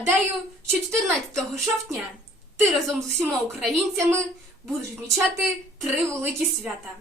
Гадаю, що 14 жовтня ти разом з усіма українцями будеш відмічати три великі свята: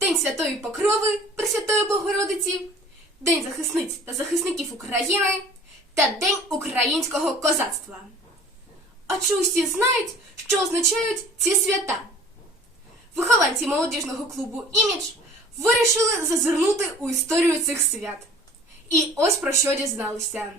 День Святої Покрови Пресвятої Богородиці, День захисниць та захисників України та День українського козацтва. А чи усі знають, що означають ці свята? Вихованці молодіжного клубу Імідж вирішили зазирнути у історію цих свят. І ось про що дізналися.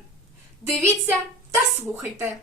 Дивіться та слухайте.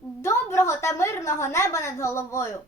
Доброго та мирного неба над головою.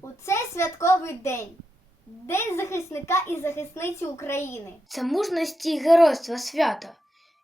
У цей святковий день. День захисника і захисниці України. Це мужності і геройства свято,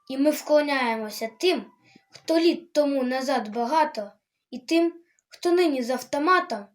і ми вклоняємося тим, хто літ тому назад багато, і тим, хто нині з автоматом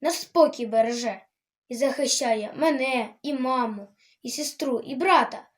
наш спокій береже і захищає мене, і маму, і сестру, і брата,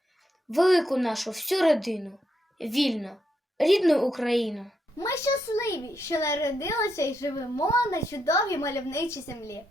велику нашу всю родину, вільну, рідну Україну. Ми щасливі, що народилися і живемо на чудовій мальовничій землі.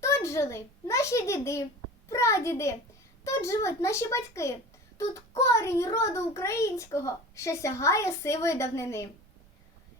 Тут жили наші діди, прадіди, тут живуть наші батьки. Тут корінь роду українського, що сягає сивої давнини.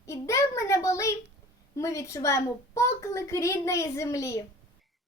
І де б ми не були, ми відчуваємо поклик рідної землі.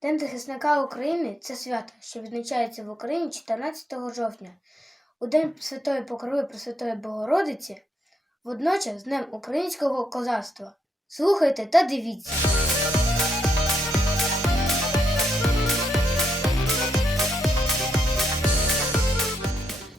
День захисника України це свято, що відзначається в Україні 14 жовтня, у День Святої Покрови Пресвятої Богородиці, водночас з Днем українського козацтва. Слухайте та дивіться. –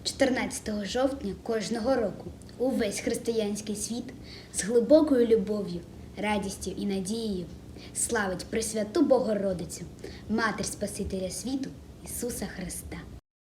14 жовтня кожного року увесь християнський світ з глибокою любов'ю, радістю і надією славить Пресвяту Богородицю, Матір Спасителя світу Ісуса Христа.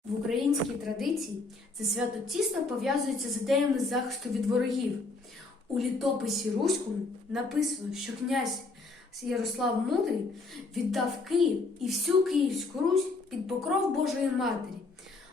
В українській традиції це свято тісно пов'язується з ідеями захисту від ворогів. У літописі Руському написано, що князь Ярослав Мудрий віддав Київ і всю Київську Русь під покров Божої Матері.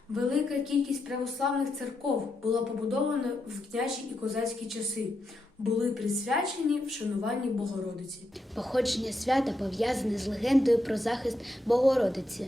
Велика кількість православних церков була побудована в княжі і козацькі часи, були присвячені вшануванню Богородиці. Походження свята пов'язане з легендою про захист Богородиці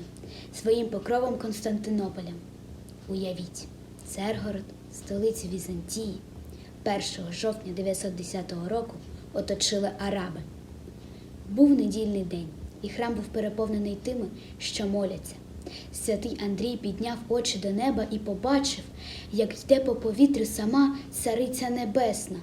своїм покровом Константинополя. Уявіть, Цергород, столицю Візантії, 1 жовтня 910 року оточили араби. Був недільний день, і храм був переповнений тими, що моляться. Святий Андрій підняв очі до неба і побачив, як йде по повітрю сама Цариця Небесна,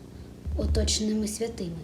оточеними святими.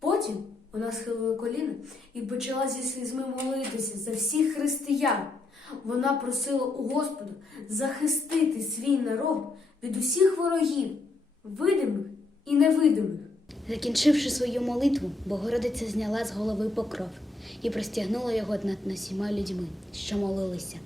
Потім вона схилила коліна і почала зі слізьми молитися за всіх християн. Вона просила у Господа захистити свій народ від усіх ворогів, видимих і невидимих. Закінчивши свою молитву, Богородиця зняла з голови покров і простягнула його над усіма людьми, що молилися.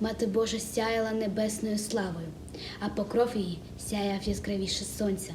Мати Божа сяяла небесною славою, а покров її сяяв яскравіше сонця.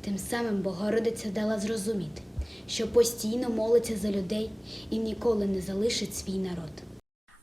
Тим самим Богородиця дала зрозуміти, що постійно молиться за людей і ніколи не залишить свій народ.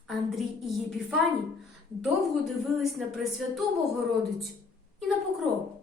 Андрій і Єпіфаній довго дивились на Пресвяту Богородицю і на покров.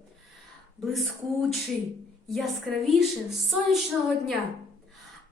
Блискучий, яскравіше сонячного дня.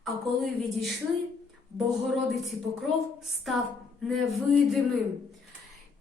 А коли відійшли, Богородиці покров став невидимим.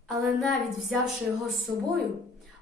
Але навіть взявши його з собою,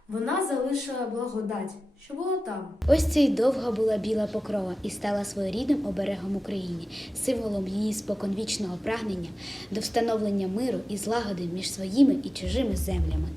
вона залишила благодать, що була там. Ось це й довга була біла покрова і стала своєрідним оберегом Україні, символом її споконвічного прагнення до встановлення миру і злагоди між своїми і чужими землями.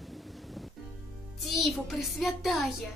Діво присвятає,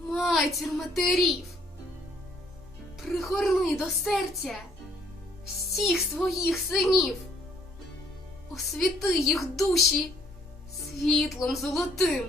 матір матерів, пригорни до серця всіх своїх синів, освіти їх душі світлом золотим,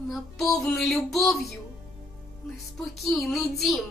наповни любов'ю неспокійний дім,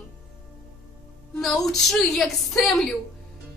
научи, як землю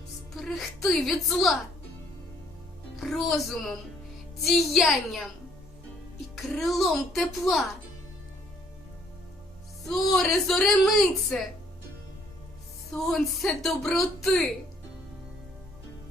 зберегти від зла, розумом, діянням і крилом тепла. Зоре зоренице, сонце доброти,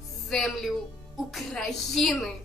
землю України,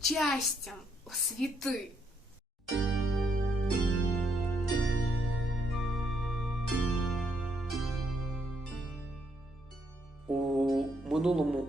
щастям освіти.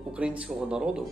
Українського народу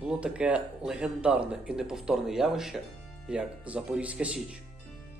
було таке легендарне і неповторне явище, як Запорізька Січ.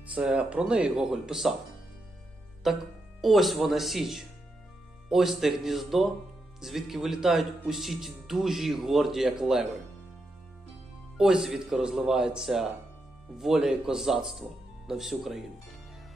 Це про неї Гоголь писав. Так ось вона Січ, ось те гніздо, звідки вилітають усі ті дужі й горді, як леви. Ось звідки розливається воля і козацтво на всю країну.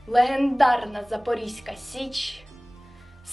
Легендарна Запорізька Січ,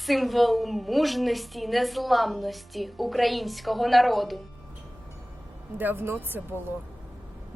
символ мужності й незламності українського народу. Давно це було,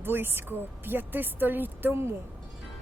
близько п'яти століть тому.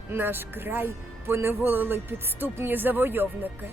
Наш край поневолили підступні завойовники.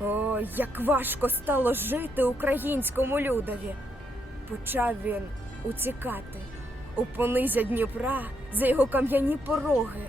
О, як важко стало жити українському людові. Почав він утікати у понизя Дніпра за його кам'яні пороги,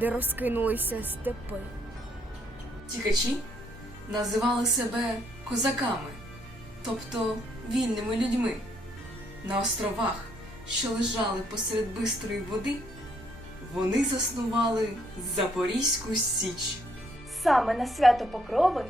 де розкинулися степи. Тікачі називали себе козаками, тобто вільними людьми. На островах, що лежали посеред бистрої води, вони заснували Запорізьку Січ. Саме на свято Покрови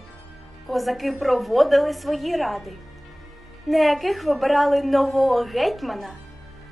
козаки проводили свої ради, на яких вибирали нового гетьмана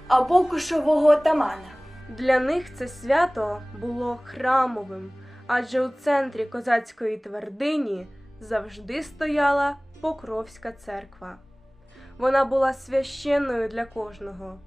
або кошового отамана. Для них це свято було храмовим, адже у центрі козацької твердині завжди стояла Покровська церква. Вона була священною для кожного.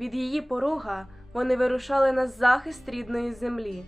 Від її порога вони вирушали на захист рідної землі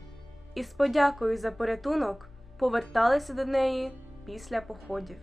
і з подякою за порятунок поверталися до неї після походів.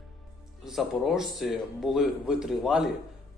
Запорожці були витривалі,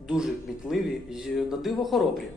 дуже кмітливі й на диво хоробрі.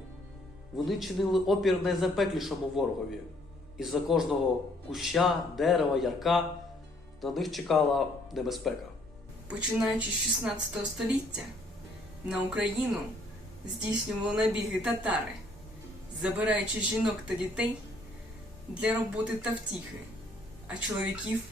Вони чинили опір найзапеклішому ворогові. І за кожного куща, дерева, ярка на них чекала небезпека. Починаючи з 16 століття, на Україну здійснювали набіги татари, забираючи жінок та дітей для роботи та втіхи, а чоловіків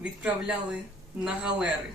відправляли на галери.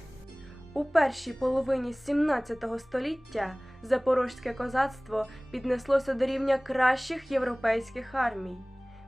У першій половині 17 століття запорозьке козацтво піднеслося до рівня кращих європейських армій.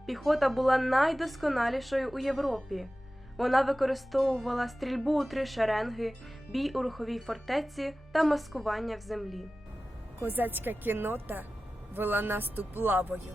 Піхота була найдосконалішою у Європі. Вона використовувала стрільбу у три шеренги, бій у руховій фортеці та маскування в землі. Козацька кінота вела наступ лавою.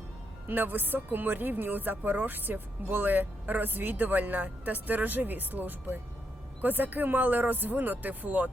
На високому рівні у запорожців були розвідувальна та сторожові служби. Козаки мали розвинути флот.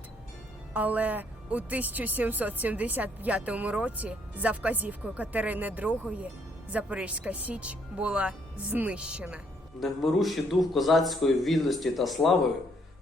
Але у 1775 році, за вказівкою Катерини II, Запорізька Січ була знищена. Невмирущий дух козацької вільності та слави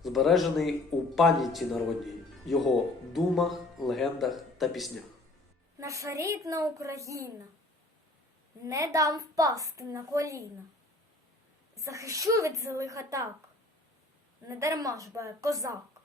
збережений у пам'яті народній, його думах, легендах та піснях. Наша рідна Україна, не дам впасти на коліна. Захищу від злих атак, не дарма ж бо козак.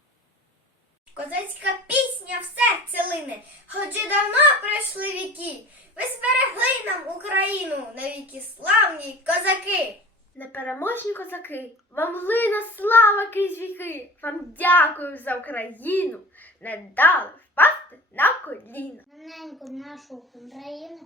Козацька пісня в серце лине, хоч і давно пройшли віки. Ви зберегли нам Україну навіки славні козаки. Непереможні козаки, вам лина слава крізь віки. Вам дякую за Україну, не дали впасти на коліна. Неньку нашу Україну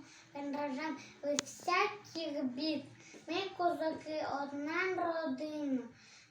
від всяких бід. Ми козаки одна родина,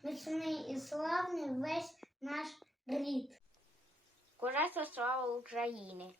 міцний і славний весь наш рід. Козацтво слава України,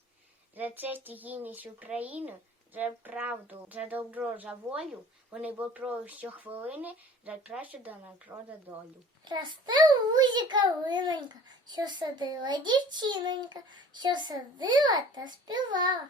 за честь і гідність України, за правду, за добро, за волю, вони бопрою щохвилини за кращу до народу долю. Росте вузі калинонька, що садила дівчинонька, що садила та співала,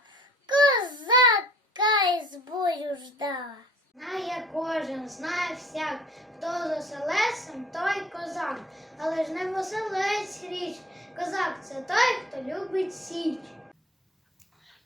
козака із бою ждала. Знає кожен, знає всяк, хто за селесом, той козак. Але ж не поселець річ, козак це той, хто любить січ.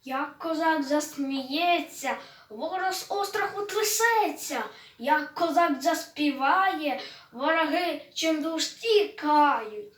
Як козак засміється, ворог з остраху трясеться, як козак заспіває, вороги чимдуж тікають.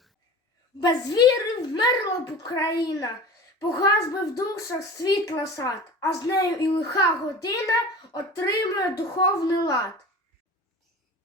Без віри вмерла б Україна, погас би в душах світла сад, а з нею і лиха година отримує духовний лад.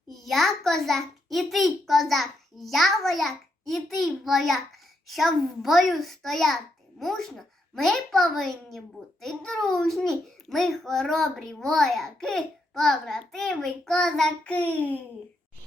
Я козак, і ти козак, я вояк, і ти вояк. Щоб в бою стояти мужньо, ми повинні бути дружні. Ми хоробрі вояки, побратими козаки.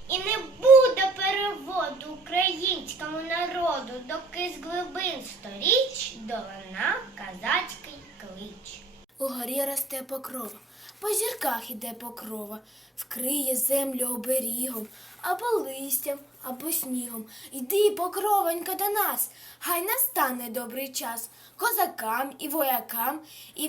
І не буде переводу українському народу, доки з глибин сторіч долина казацький клич. Угорі росте покрова, по зірках іде покрова, вкриє землю оберігом, або листям, або снігом. Іди, покровонька, до нас, хай настане добрий час козакам і воякам, і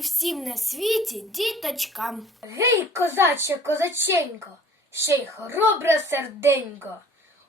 всім на світі діточкам. Гей, козаче, козаченько, ще й хоробре серденько.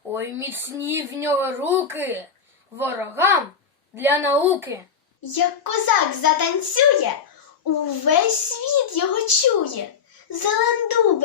Ой, міцні в нього руки, ворогам для науки. Як козак затанцює, увесь світ його чує.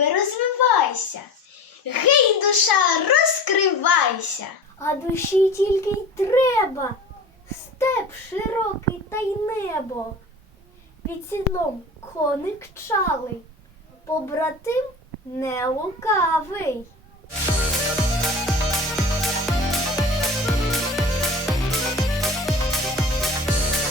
Зеландубе, розвивайся, гей, душа, розкривайся. А душі тільки й треба. Степ широкий та й небо. Під сідлом коник чалий, побратим не лукавий.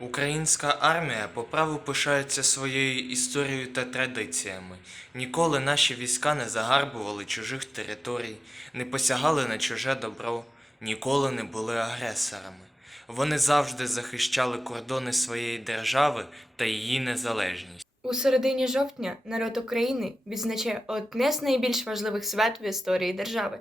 Українська армія по праву пишається своєю історією та традиціями. Ніколи наші війська не загарбували чужих територій, не посягали на чуже добро, ніколи не були агресорами. Вони завжди захищали кордони своєї держави та її незалежність. У середині жовтня народ України відзначає одне з найбільш важливих свят в історії держави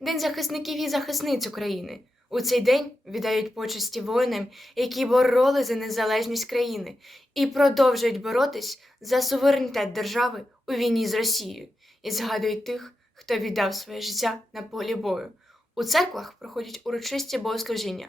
День захисників і захисниць України. У цей день віддають почесті воїнам, які боролись за незалежність країни і продовжують боротись за суверенітет держави у війні з Росією і згадують тих, хто віддав своє життя на полі бою. У церквах проходять урочисті богослужіння.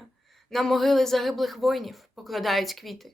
На могили загиблих воїнів покладають квіти.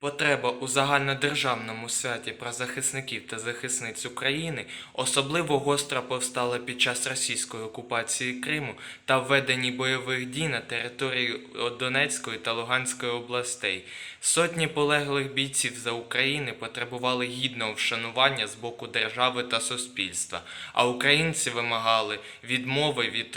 Потреба у загальнодержавному святі про захисників та захисниць України особливо гостро повстала під час російської окупації Криму та введенні бойових дій на території Донецької та Луганської областей. Сотні полеглих бійців за України потребували гідного вшанування з боку держави та суспільства, а українці вимагали відмови від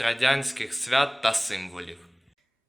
радянських свят та символів.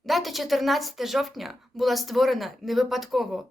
Дата 14 жовтня була створена не випадково.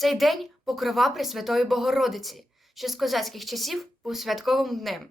Цей день покрова Пресвятої Богородиці, що з козацьких часів був святковим днем.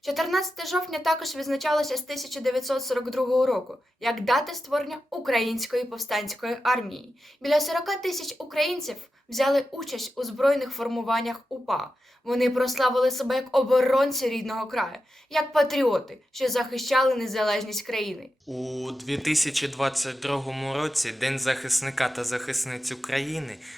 14 жовтня також відзначалося з 1942 року як дата створення Української повстанської армії. Біля 40 тисяч українців взяли участь у збройних формуваннях УПА. Вони прославили себе як оборонці рідного краю, як патріоти, що захищали незалежність країни. У 2022 році День захисника та захисниць України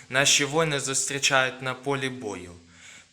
наші воїни зустрічають на полі бою.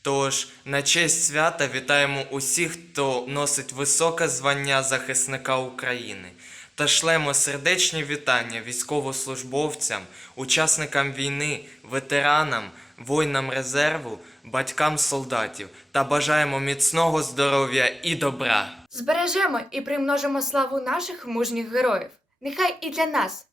Тож на честь свята вітаємо усіх, хто носить високе звання захисника України та шлемо сердечні вітання військовослужбовцям, учасникам війни, ветеранам, воїнам резерву, батькам солдатів та бажаємо міцного здоров'я і добра. Збережемо і примножимо славу наших мужніх героїв. Нехай і для нас,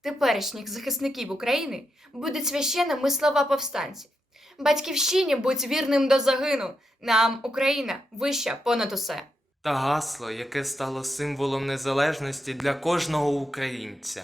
теперішніх захисників України, будуть священними слова повстанців. Батьківщині будь вірним до загину. Нам Україна вища понад усе. Та гасло, яке стало символом незалежності для кожного українця.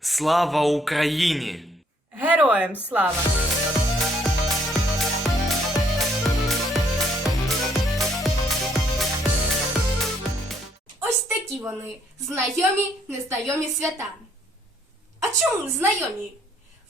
Слава Україні! Героям слава! Ось такі вони знайомі, незнайомі свята. А чому знайомі?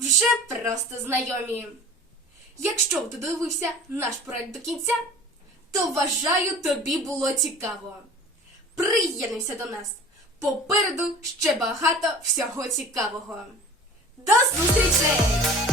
Вже просто знайомі. Якщо ти додивився наш проект до кінця, то вважаю, тобі було цікаво. Приєднуйся до нас. Попереду ще багато всього цікавого. До зустрічей!